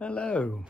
Hello.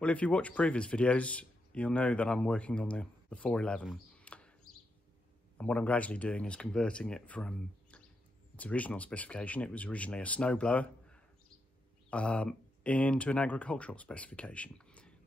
Well, if you watch previous videos, you'll know that I'm working on the, the 411. And what I'm gradually doing is converting it from its original specification, it was originally a snowblower, um, into an agricultural specification.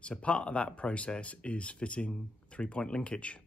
So part of that process is fitting three-point linkage.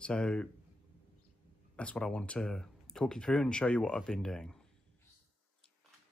So that's what I want to talk you through and show you what I've been doing.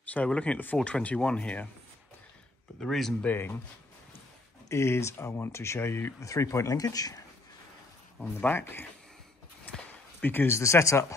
So we're looking at the 421 here, but the reason being is I want to show you the three-point linkage on the back because the setup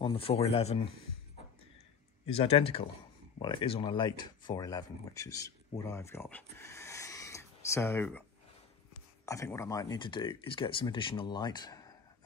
on the 411 is identical. Well, it is on a late 411, which is what I've got. So I think what I might need to do is get some additional light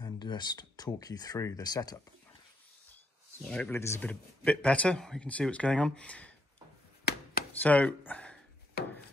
and just talk you through the setup. So hopefully this is a bit, a bit better. We can see what's going on. So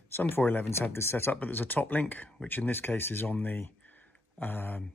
some 411s have this setup, but there's a top link, which in this case is on the um,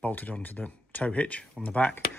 bolted onto the tow hitch on the back.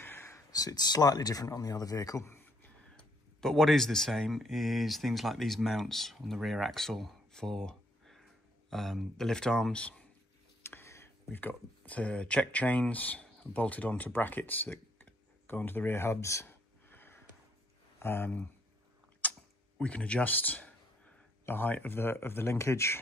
So it's slightly different on the other vehicle. But what is the same is things like these mounts on the rear axle for um, the lift arms. We've got the check chains bolted onto brackets that go onto the rear hubs. Um, we can adjust the height of the of the linkage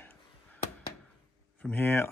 from here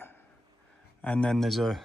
and then there's a,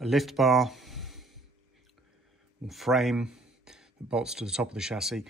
a lift bar frame that bolts to the top of the chassis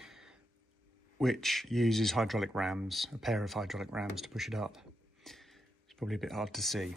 which uses hydraulic rams, a pair of hydraulic rams to push it up. It's probably a bit hard to see.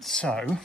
So,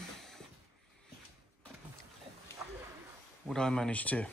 what I managed to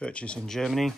purchase in Germany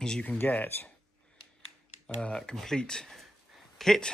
is you can get a complete kit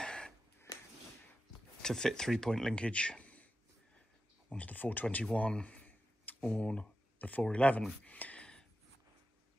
to fit three-point linkage onto the 421 or the 411.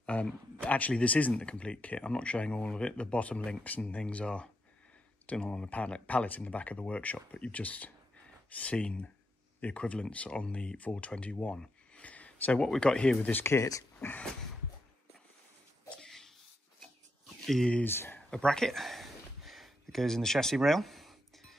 Um, actually, this isn't the complete kit. I'm not showing all of it. The bottom links and things are still on the pallet, pallet in the back of the workshop, but you've just seen the equivalents on the 421. So what we've got here with this kit is a bracket that goes in the chassis rail.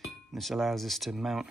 And this allows us to mount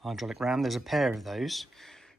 hydraulic ram. There's a pair of those.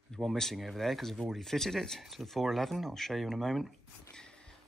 There's one missing over there because I've already fitted it to the 411. I'll show you in a moment.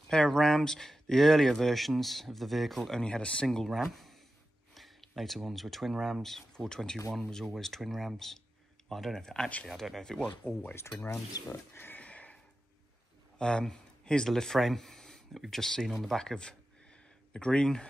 Pair of rams. The earlier versions of the vehicle only had a single ram. Later ones were twin rams. 421 was always twin rams. I don't know if, actually, I don't know if it was always twin rams, but um, here's the lift frame that we've just seen on the back of the green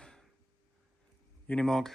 Unimog.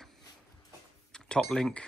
Top link.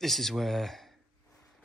This is where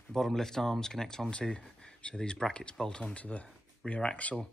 the bottom lift arms connect onto. So these brackets bolt onto the rear axle.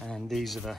And these are the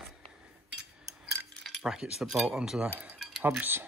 brackets that bolt onto the hubs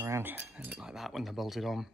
around they look like that when they're bolted on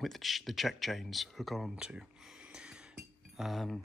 with the, the check chains hook on to um,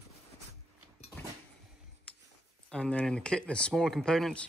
and then in the kit there's smaller components.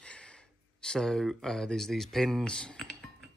So uh, there's these pins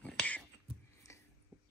which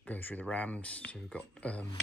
go through the rams. So we've got um,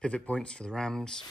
pivot points for the rams.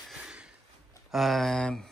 Um,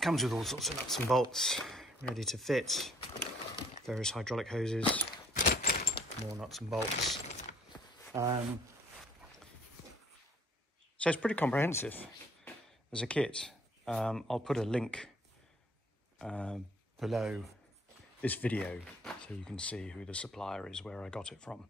comes with all sorts of nuts and bolts ready to fit. Various hydraulic hoses more nuts and bolts. Um, so it's pretty comprehensive as a kit. Um, I'll put a link uh, below this video so you can see who the supplier is, where I got it from.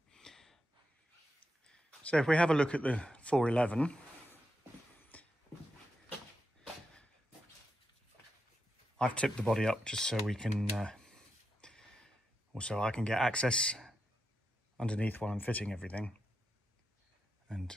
So if we have a look at the 411, I've tipped the body up just so we can, uh, also I can get access underneath while I'm fitting everything. And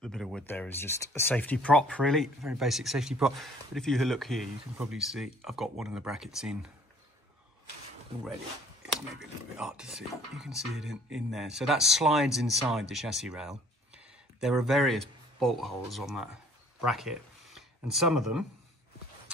the bit of wood there is just a safety prop, really, a very basic safety prop. But if you look here, you can probably see I've got one of the brackets in already. It's maybe a little bit hard to see. You can see it in, in there. So that slides inside the chassis rail. There are various bolt holes on that bracket. And some of them,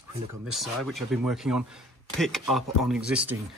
if we look on this side, which I've been working on, pick up on existing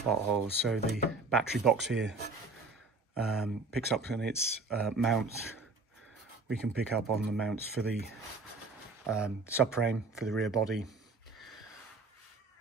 holes. So the battery box here um, picks up on its uh, mounts. We can pick up on the mounts for the um, subframe for the rear body.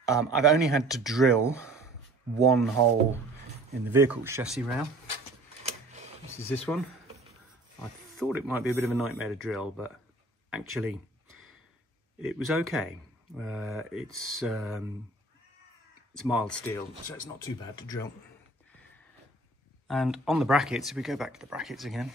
Um, I've only had to drill one hole in the vehicle chassis rail. This is this one. I thought it might be a bit of a nightmare to drill, but actually it was okay. Uh, it's um, it's mild steel, so it's not too bad to drill. And on the brackets, if we go back to the brackets again,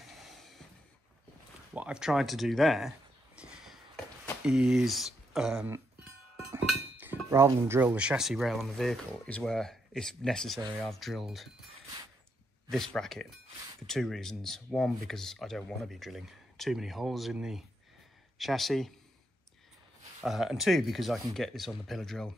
what I've tried to do there is um, rather than drill the chassis rail on the vehicle is where it's necessary I've drilled this bracket for two reasons. One, because I don't want to be drilling too many holes in the chassis. Uh, and two, because I can get this on the pillar drill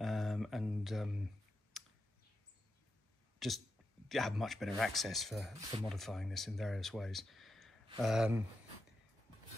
um, and um, just have much better access for, for modifying this in various ways. Um,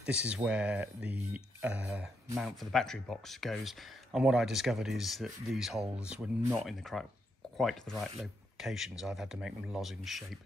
this is where the uh, mount for the battery box goes. And what I discovered is that these holes were not in the quite the right locations. I've had to make them lozenge shape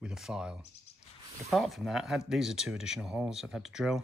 with a file. But apart from that, had, these are two additional holes I've had to drill.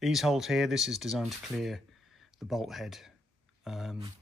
These holes here, this is designed to clear the bolt head um,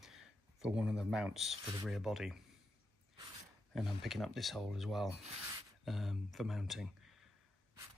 for one of the mounts for the rear body. And I'm picking up this hole as well um, for mounting.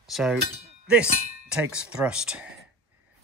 So this takes thrust,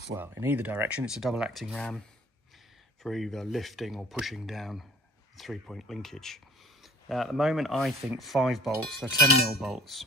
well, in either direction. It's a double acting ram for either lifting or pushing down three point linkage. Uh, at the moment, I think five bolts, they're 10 mil bolts,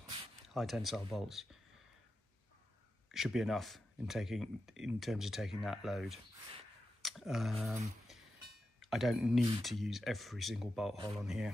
high tensile bolts, should be enough in taking in terms of taking that load. Um, I don't need to use every single bolt hole on here.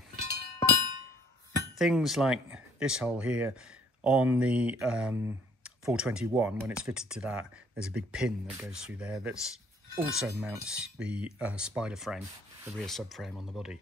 Things like this hole here on the um, 421, when it's fitted to that, there's a big pin that goes through there that's also mounts the uh, spider frame, the rear subframe on the body.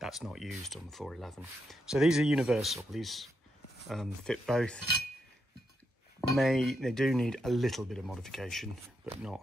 That's not used on the 411. So these are universal. These um, fit both. May They do need a little bit of modification, but not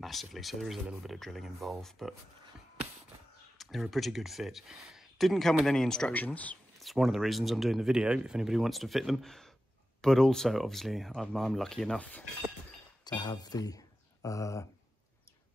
massively. So there is a little bit of drilling involved, but they're a pretty good fit. Didn't come with any instructions. It's one of the reasons I'm doing the video, if anybody wants to fit them. But also, obviously, I'm, I'm lucky enough to have the uh,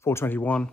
421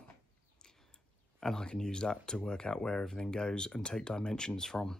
and I can use that to work out where everything goes and take dimensions from.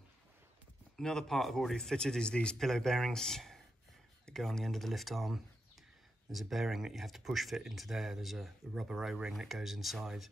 Another part I've already fitted is these pillow bearings that go on the end of the lift arm. There's a bearing that you have to push fit into there. There's a, a rubber O-ring that goes inside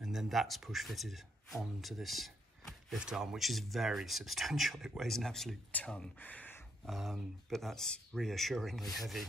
and then that's push fitted onto this lift arm, which is very substantial. It weighs an absolute ton. Um, but that's reassuringly heavy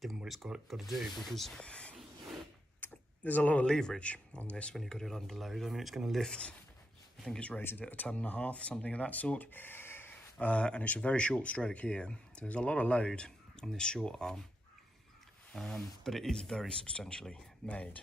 given what it's got, got to do because there's a lot of leverage on this when you've got it under load. I mean, it's going to lift, I think it's rated at a ton and a half, something of that sort. Uh, and it's a very short stroke here. So there's a lot of load on this short arm, um, but it is very substantially made.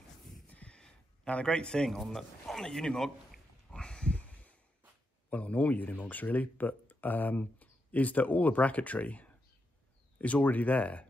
Now the great thing on the, on the Unimog, well on all Unimogs really, but um, is that all the bracketry is already there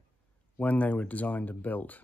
when they were designed and built.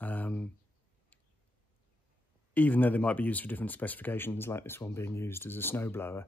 Um, even though they might be used for different specifications, like this one being used as a snowblower,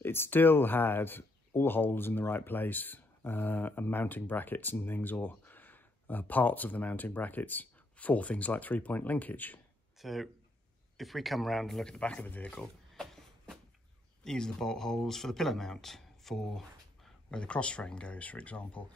it still had all the holes in the right place uh, and mounting brackets and things, or uh, parts of the mounting brackets for things like three-point linkage. So if we come around and look at the back of the vehicle, these are the bolt holes for the pillow mount for where the cross frame goes, for example.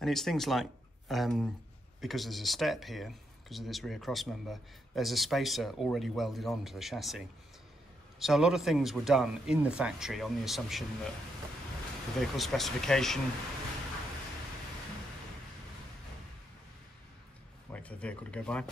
And it's things like, um, because there's a step here, because of this rear cross member, there's a spacer already welded onto the chassis. So a lot of things were done in the factory on the assumption that the vehicle specification wait for the vehicle to go by.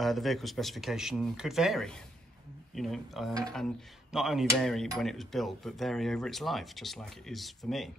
Uh, the vehicle specification could vary, you know, um, and not only vary when it was built, but vary over its life, just like it is for me.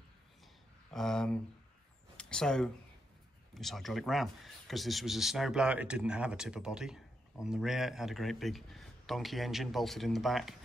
Um, so this hydraulic ram, because this was a snowblower, it didn't have a tipper body on the rear. It had a great big donkey engine bolted in the back.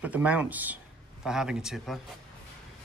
But the mounts for having a tipper,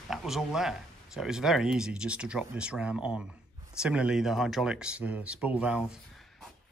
that was all there. So it was very easy just to drop this ram on. Similarly, the hydraulics, the spool valve,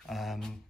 um,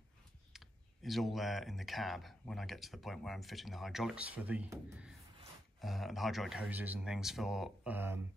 is all there in the cab when I get to the point where I'm fitting the hydraulics for the, uh, the hydraulic hoses and things for um,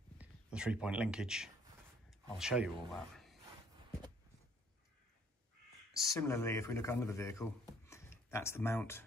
the three-point linkage. I'll show you all that. similarly, if we look under the vehicle, that's the mount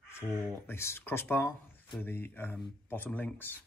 for this crossbar for the um, bottom links.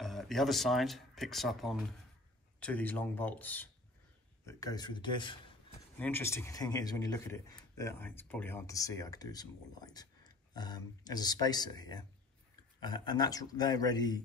Uh, the other side picks up on two of these long bolts that go through the diff. And the interesting thing is when you look at it, it's probably hard to see, I could do some more light. Um, there's a spacer here, uh, and that's they're ready.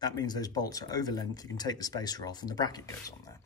That means those bolts are over length. You can take the spacer off, and the bracket goes on there.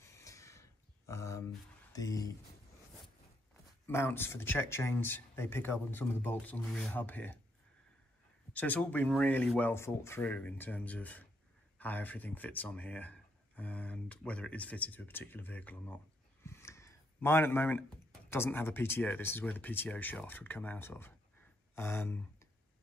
Um, the mounts for the check chains, they pick up on some of the bolts on the rear hub here. So it's all been really well thought through in terms of how everything fits on here and whether it is fitted to a particular vehicle or not. Mine at the moment doesn't have a PTO. This is where the PTO shaft would come out of. Um,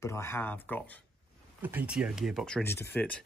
but I have got the PTO gearbox ready to fit.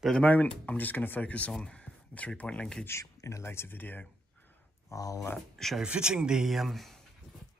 But at the moment, I'm just going to focus on the three-point linkage in a later video. I'll uh, show fitting the, um,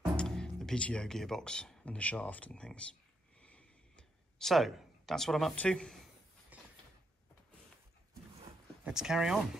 the PTO gearbox and the shaft and things. So, that's what I'm up to. Let's carry on.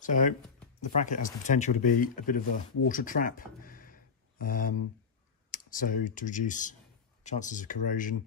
So, the bracket has the potential to be a bit of a water trap. Um, so to reduce chances of corrosion,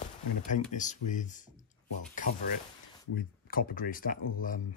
I'm going to paint this with, well, cover it with copper grease. That will um,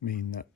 mean that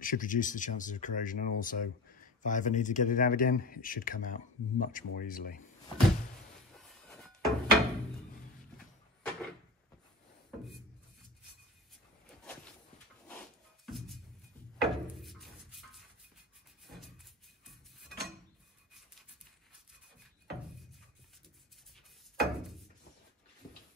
should reduce the chances of corrosion and also if I ever need to get it out again, it should come out much more easily.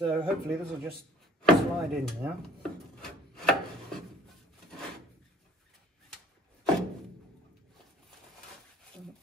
So hopefully this will just slide in now.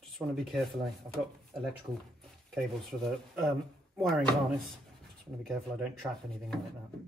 Just want to be careful, eh? I've got electrical cables for the um, wiring harness. Just want to be careful I don't trap anything like that.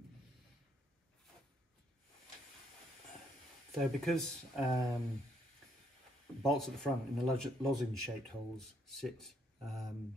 So because um, bolts at the front in the lozenge shaped holes sit um,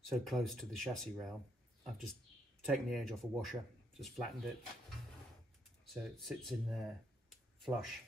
so close to the chassis rail, I've just taken the edge off a washer, just flattened it so it sits in there flush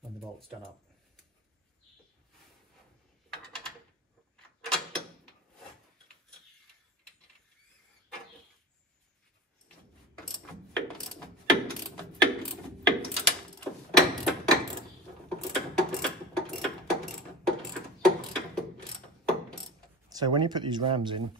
when the bolt's done up. So when you put these rams in,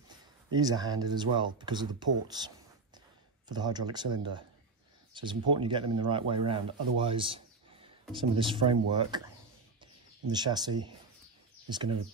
these are handed as well because of the ports for the hydraulic cylinder. So it's important you get them in the right way around. Otherwise, some of this framework in the chassis is going to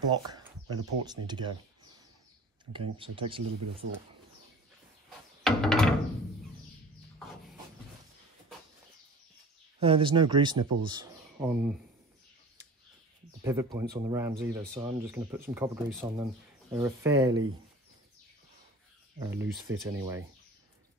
block where the ports need to go. Okay, so it takes a little bit of thought. Uh, there's no grease nipples on the pivot points on the rams either, so I'm just going to put some copper grease on them. They're a fairly a loose fit anyway.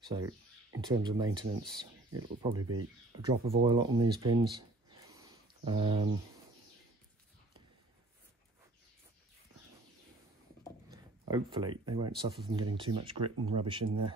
So in terms of maintenance, it will probably be a drop of oil on these pins. Um, hopefully they won't suffer from getting too much grit and rubbish in there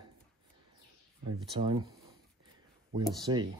over time. We'll see.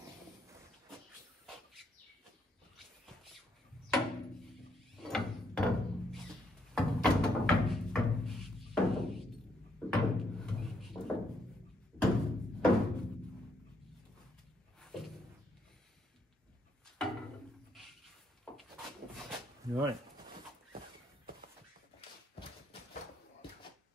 Right.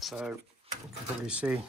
So you can probably see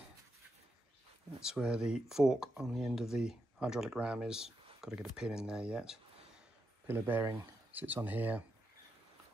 that's where the fork on the end of the hydraulic ram is. Got to get a pin in there yet. Pillow bearing sits on here.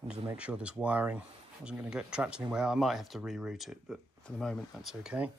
Wanted to make sure this wiring wasn't going to get trapped anywhere. I might have to reroute it, but for the moment that's okay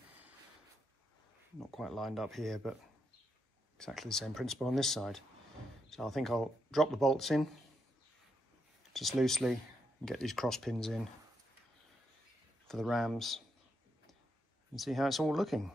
not quite lined up here, but exactly the same principle on this side. So I think I'll drop the bolts in just loosely and get these cross pins in for the rams and see how it's all looking.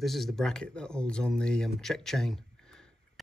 This is the bracket that holds on the um, check chain,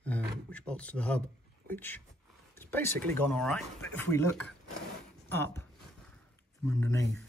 um, which bolts to the hub, which has basically gone all right. But if we look up from underneath,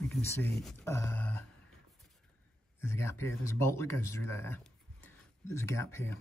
you can see uh, there's a gap here. There's a bolt that goes through there. There's a gap here.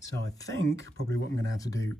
So I think probably what I'm going to have to do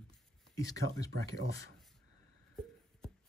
is cut this bracket off,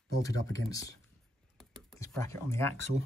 bolt it up against this bracket on the axle,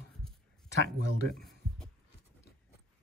tack weld it,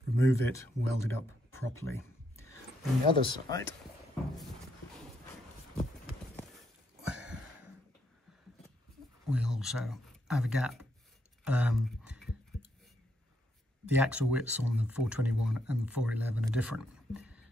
remove it, weld it up properly. On the other side, we also have a gap. Um, the axle widths on the 421 and the 411 are different.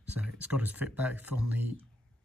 So it's got to fit both. On the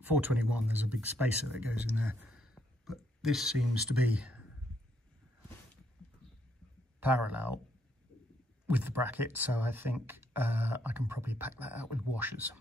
421, there's a big spacer that goes in there. But this seems to be parallel with the bracket, so I think uh, I can probably pack that out with washers.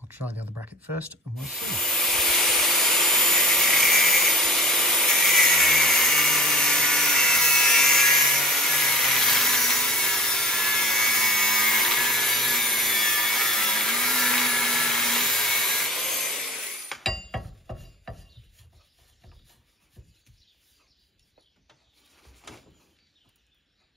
I'll try the other bracket first and we'll see.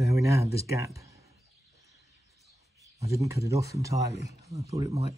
So we now have this gap. I didn't cut it off entirely. I thought it might,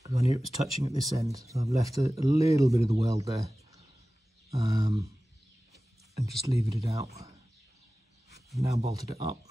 because I knew it was touching at this end. So I've left a, a little bit of the weld there um, and just leaving it out. I've now bolted it up.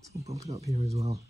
It's all bolted up here as well.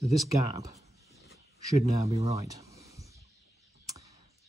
So this gap should now be right.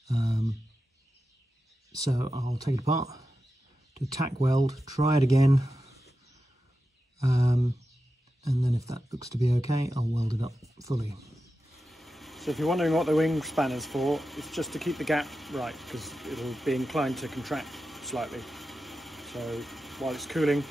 Um, so I'll take it apart, to tack weld, try it again, um, and then if that looks to be okay, I'll weld it up fully. So if you're wondering what the wing spanner is for, it's just to keep the gap right because it'll be inclined to contract slightly. So while it's cooling,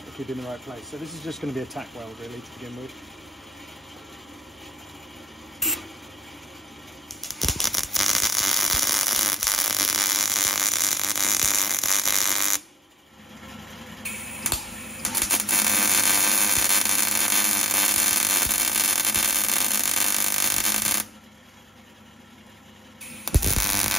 it'll keep it in the right place. So this is just going to be a tack weld really to begin with.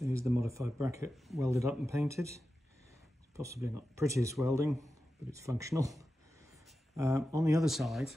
Here's the modified bracket welded up and painted. It's possibly not prettiest welding, but it's functional. Um, on the other side,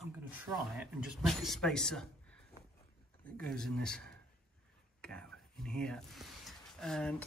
I'm going to try it and just make a spacer that goes in this gap in here. And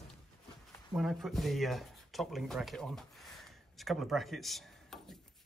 when I put the uh, top link bracket on, there's a couple of brackets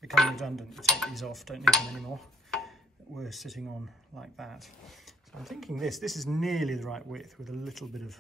become redundant. You take these off, don't need them anymore. We're sitting on like that. So I'm thinking this, this is nearly the right width with a little bit of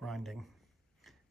grinding.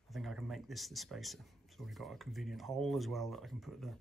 I think I can make this the spacer. So we've got a convenient hole as well that I can put the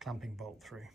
clamping bolt through.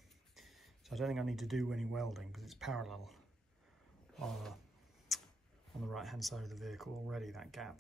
So I don't think I need to do any welding because it's parallel on the, on the right hand side of the vehicle already, that gap.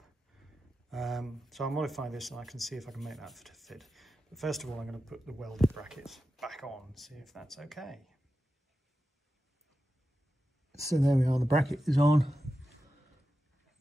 Um, so I'll modify this and I can see if I can make that fit. But first of all, I'm going to put the welded brackets back on, see if that's okay. So there we are, the bracket is on,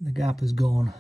the gap is gone,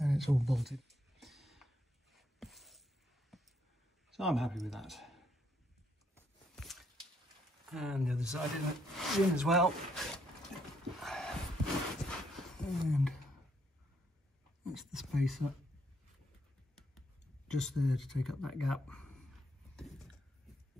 and it's all bolted. So I'm happy with that. And the other side in as well. And that's the spacer just there to take up that gap.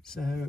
So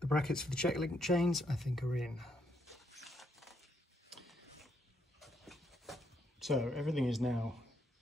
the brackets for the check link chains, I think, are in. So everything is now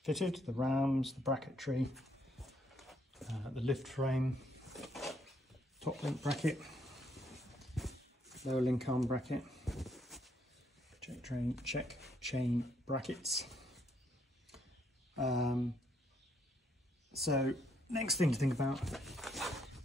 fitted, the rams, the bracketry, uh, the lift frame, top link bracket, lower link arm bracket, check train, check chain brackets. Um, so next thing to think about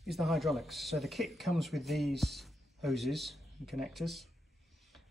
is the hydraulics. So the kit comes with these hoses and connectors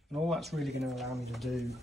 and all that's really going to allow me to do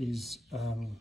is um,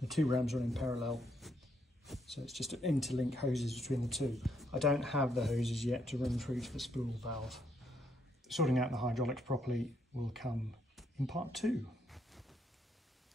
the two rams run in parallel So it's just interlink hoses between the two. I don't have the hoses yet to run through to the spool valve. Sorting out the hydraulics properly will come in part two.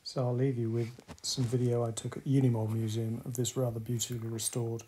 So I'll leave you with some video I took at Unimog Museum of this rather beautifully restored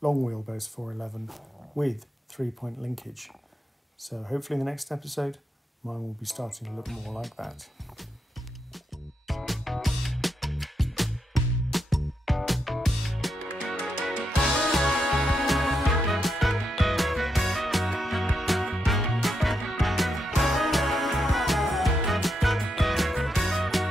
long wheelbase 411 with three point linkage. So hopefully in the next episode mine will be starting to look more like that.